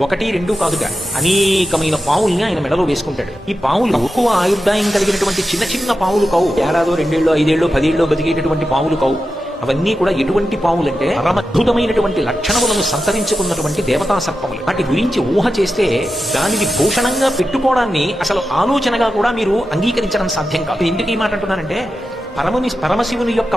ఒకటి రెండు కాదుగా అనేకమైన పావుల్ని ఆయన మెడలో వేసుకుంటాడు. ఈ పావులు ఎక్కువ ఆయుర్దాయం కలిగినటువంటి చిన్న చిన్న పావులు కావు. ఏడాదో రెండేళ్ళు ఐదేళ్ళు పదేళ్ళు బతికేటటువంటి పావులు కావు. అవన్నీ కూడా ఎటువంటి పావులంటే పరమద్భుతమైనటువంటి లక్షణములను సంతరించుకున్నటువంటి దేవతా సర్పములు. వాటి గురించి ఊహ చేస్తే దానిని భూషణంగా పెట్టుకోవడాన్ని అసలు ఆలోచనగా కూడా మీరు అంగీకరించడం సాధ్యం కాదు. ఎందుకు ఈ మాట అంటున్నానంటే పరముని పరమశివుని యొక్క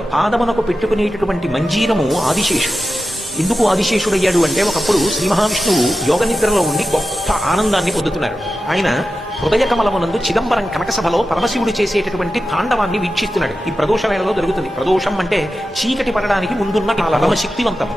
పాదమునకు పెట్టుకునేటటువంటి మంజీరము ఆదిశేషుడు. ఎందుకు ఆదిశేషుడయ్యాడు అంటే ఒకప్పుడు శ్రీ మహావిష్ణువు యోగ నిద్రలో ఉండి గొప్ప ఆనందాన్ని పొందుతున్నారు ఆయన హృదయ కమలమునందు చిదంబరం కనకసభలో పరమశివుడు చేసేటటువంటి తాండవాన్ని వీక్షిస్తున్నాడు. ఈ ప్రదోష వేళలో జరుగుతుంది. ప్రదోషం అంటే చీకటి పడడానికి ముందున్న కాల పరమశక్తివంతం.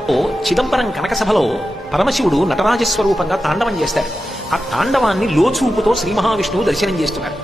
చిదంబరం కనకసభలో పరమశివుడు నటరాజస్వరూపంగా తాండవం చేస్తాడు. ఆ తాండవాన్ని లోచూపుతో శ్రీ మహావిష్ణువు దర్శనం చేస్తున్నారు.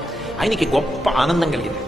ఆయనకి గొప్ప ఆనందం కలిగింది.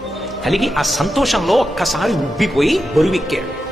కలిగి ఆ సంతోషంలో ఒక్కసారి ఉబ్బిపోయి బరువెక్కాడు.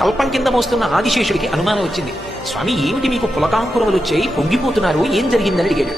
కల్పం కింద మోస్తున్న ఆదిశేషుడికి అనుమానం వచ్చింది. స్వామి ఏమిటి మీకు పులకాంకురములు వచ్చాయి పొంగిపోతున్నారు? ఏం జరిగిందని అడిగాడు.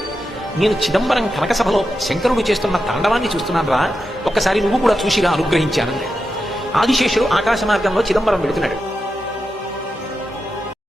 నేను చిదంబరం కనకసభలో శంకరుడు చేస్తున్న తాండవాన్ని చూస్తున్నాను రా ఒక్కసారి నువ్వు కూడా చూసిరా అనుగ్రహించానన్నాడు ఆదిశేషుడు ఆకాశ మార్గంలో చిదంబరం వెళుతున్నాడు.